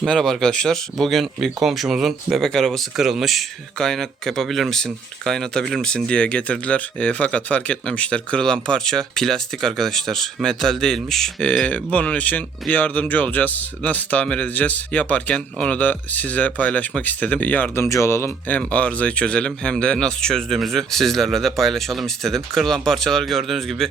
Merhaba arkadaşlar. Bugün bir komşumuzun bebek arabası kırılmış. Kaynak yapabilir misin, kaynatabilir misin diye getirdiler. E, fakat fark etmemişler. Kırılan parça plastik arkadaşlar. Metal değilmiş. E, bunun için yardımcı olacağız. Nasıl tamir edeceğiz? Yaparken onu da size paylaşmak istedim. Yardımcı olalım. Hem arızayı çözelim hem de nasıl çözdüğümüzü sizlerle de paylaşalım istedim. Kırılan parçalar gördüğünüz gibi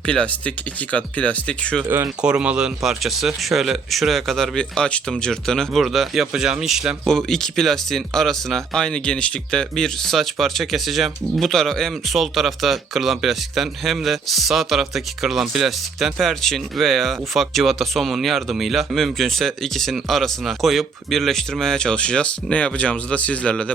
plastik. iki kat plastik. Şu ön korumalığın parçası. Şöyle şuraya kadar bir açtım cırtını. Burada yapacağım işlem bu iki plastiğin arasına aynı genişlikte bir saç parça keseceğim. Bu taraf hem sol tarafta kırılan plastikten hem de sağ taraftaki kırılan plastikten perçin veya ufak cıvata somun yardımıyla mümkünse ikisinin arasına koyup birleştirmeye çalışacağız. Ne yapacağımızı da sizlerle de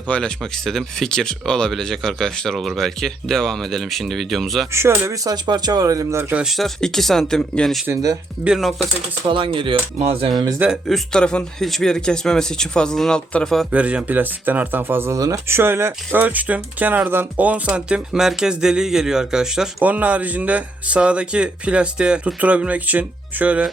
paylaşmak istedim. Fikir olabilecek arkadaşlar olur belki. Devam edelim şimdi videomuza. Şöyle bir saç parça var elimde arkadaşlar. 2 santim genişliğinde. 1.8 falan geliyor malzememizde. Üst tarafın hiçbir yeri kesmemesi için fazlalığını alt tarafa vereceğim plastikten artan fazlalığını. Şöyle ölçtüm. Kenardan 10 santim merkez deliği geliyor arkadaşlar. Onun haricinde sağdaki plastiğe tutturabilmek için Şöyle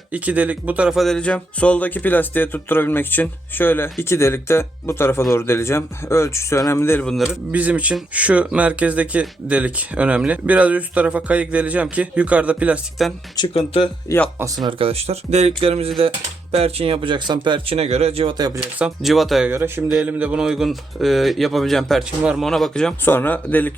iki delik bu tarafa deleceğim. Soldaki plastiğe tutturabilmek için şöyle iki delik de bu tarafa doğru deleceğim. Ölçüsü önemli değil bunların. Bizim için şu merkezdeki delik önemli. Biraz üst tarafa kayık deleceğim ki yukarıda plastikten çıkıntı yapmasın arkadaşlar. Deliklerimizi de perçin yapacaksam perçine göre, civata yapacaksam civataya göre. Şimdi elimde buna uygun e, yapabileceğim perçin var mı ona bakacağım. Sonra delik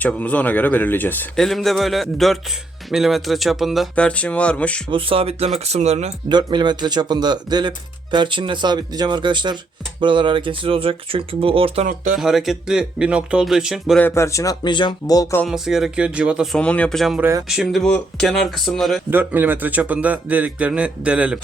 çapımızı ona göre belirleyeceğiz. Elimde böyle 4 milimetre çapında perçin varmış. Bu sabitleme kısımlarını 4 milimetre çapında delip perçinle sabitleyeceğim arkadaşlar. Buralar hareketsiz olacak. Çünkü bu orta nokta hareketli bir nokta olduğu için buraya perçin atmayacağım. Bol kalması gerekiyor. Civata somun yapacağım buraya. Şimdi bu kenar kısımları 4 milimetre çapında deliklerini delelim.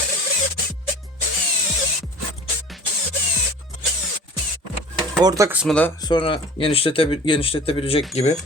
Orta kısmı da sonra genişlete, genişletebilecek gibi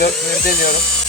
4 deliyorum.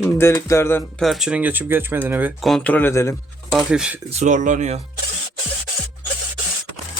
Deliklerden perçinin geçip geçmediğini bir kontrol edelim. Hafif zorlanıyor.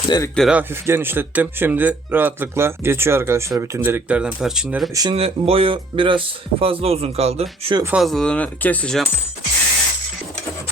Delikleri hafif genişlettim. Şimdi rahatlıkla geçiyor arkadaşlar bütün deliklerden perçinleri. Şimdi boyu biraz fazla uzun kaldı. Şu fazlalığını keseceğim.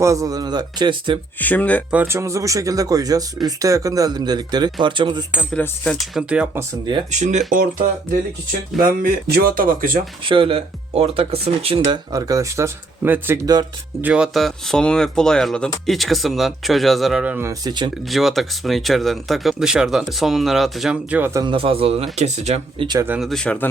Fazlalığını da kestim. Şimdi parçamızı bu şekilde koyacağız. Üste yakın deldim delikleri. Parçamız üstten plastikten çıkıntı yapmasın diye. Şimdi orta delik için ben bir civata bakacağım. Şöyle orta kısım için de arkadaşlar metrik 4 civata somun ve pul ayarladım. İç kısımdan çocuğa zarar vermemesi için civata kısmını içeriden takıp dışarıdan somunları atacağım. Civatanın da fazlalığını keseceğim. İçeriden de dışarıdan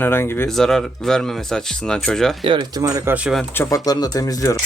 herhangi bir zarar vermemesi açısından çocuğa. Diğer ihtimale karşı ben çapaklarını da temizliyorum.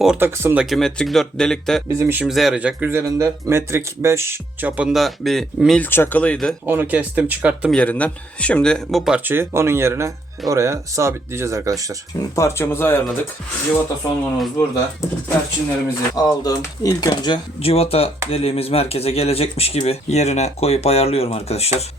Orta kısımdaki metrik 4 delik de bizim işimize yarayacak. Üzerinde metrik 5 çapında bir mil çakılıydı. Onu kestim çıkarttım yerinden. Şimdi bu parçayı onun yerine oraya sabitleyeceğiz arkadaşlar. Şimdi parçamızı ayarladık. Civata sonluğumuz burada. Perçinlerimizi aldım. İlk önce civata deliğimiz merkeze gelecekmiş gibi yerine koyup ayarlıyorum arkadaşlar.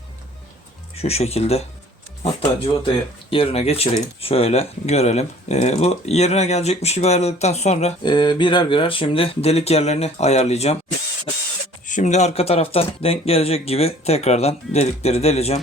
Şu şekilde. Hatta civatayı yerine geçireyim. Şöyle görelim. Ee, bu yerine gelecekmiş gibi ayarladıktan sonra e, birer birer şimdi delik yerlerini ayarlayacağım. Şimdi arka taraftan denk gelecek gibi tekrardan delikleri deleceğim.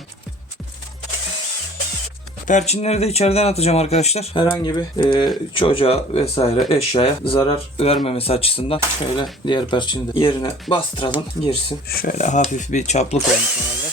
Perçinleri de içeriden atacağım arkadaşlar. Herhangi bir e, çocuğa vesaire eşyaya zarar vermemesi açısından şöyle diğer perçini de yerine bastıralım girsin. Şöyle hafif bir çaplık olmuş herhalde.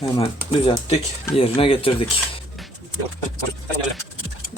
Hemen düzelttik. Yerine getirdik.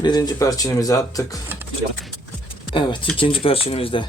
Birinci perçinimizi attık. Evet ikinci perçinimiz de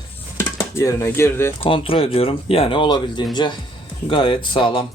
yerine girdi. Kontrol ediyorum. Yani olabildiğince gayet sağlam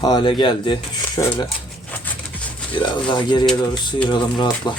hale geldi. Şöyle biraz daha geriye doğru sıyıralım rahatla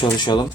çalışalım.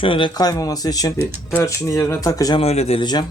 Şöyle kaymaması için bir perçini yerine takacağım öyle deleceğim.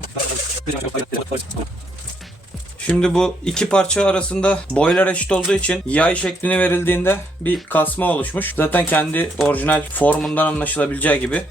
Şimdi bu iki parça arasında boylar eşit olduğu için yay şeklini verildiğinde bir kasma oluşmuş. Zaten kendi orijinal formundan anlaşılabileceği gibi.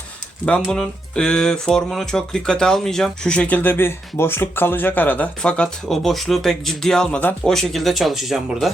Ben bunun e, formunu çok dikkate almayacağım. Şu şekilde bir boşluk kalacak arada. Fakat o boşluğu pek ciddiye almadan o şekilde çalışacağım burada.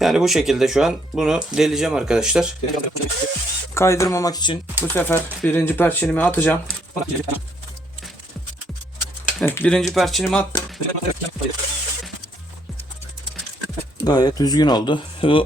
Yani bu şekilde şu an bunu deleceğim arkadaşlar. Kaydırmamak için bu sefer birinci perçinimi atacağım. Evet birinci perçinimi at. Gayet düzgün oldu.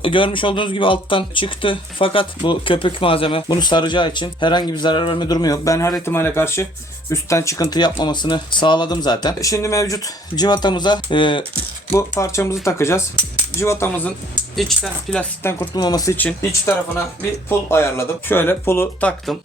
Görmüş olduğunuz gibi alttan çıktı. Fakat bu köpük malzeme bunu saracağı için herhangi bir zarar verme durumu yok. Ben her ihtimale karşı üstten çıkıntı yapmamasını sağladım zaten. Şimdi mevcut civatamıza e, bu parçamızı takacağız. Civatamızın içten plastikten kurtulmaması için iç tarafına bir pul ayarladım. Şöyle pulu taktım.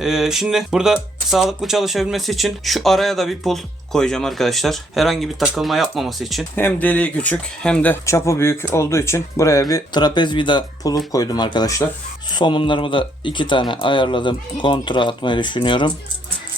Ee, şimdi burada sağlıklı çalışabilmesi için şu araya da bir pul koyacağım arkadaşlar. Herhangi bir takılma yapmaması için. Hem deliği küçük hem de çapı büyük olduğu için buraya bir trapez vida pulu koydum arkadaşlar. Somunlarımı da iki tane ayarladım. Kontra atmayı düşünüyorum.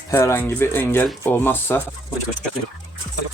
Herhangi bir engel olmazsa.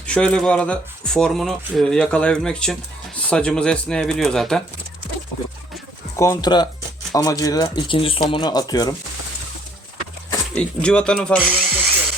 Şöyle bu arada formunu e, yakalayabilmek için sacımız esneyebiliyor zaten. Kontra amacıyla ikinci somunu atıyorum. Civatanın fazlalığını kesiyorum.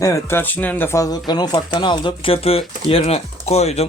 Evet perçinlerin de fazlalıklarını ufaktan aldım. Çöpü yerine koydum.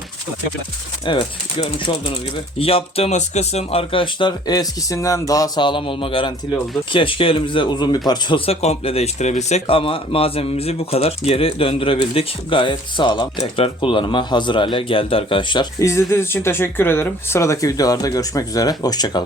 Evet görmüş olduğunuz gibi. Yaptığımız kısım arkadaşlar eskisinden daha sağlam olma garantili oldu. Keşke elimizde uzun bir parça olsa komple değiştirebilsek. Ama malzememizi bu kadar geri döndürebildik. Gayet sağlam. Tekrar kullanıma hazır hale geldi arkadaşlar. İzlediğiniz için teşekkür ederim. Sıradaki videolarda görüşmek üzere. Hoşçakalın.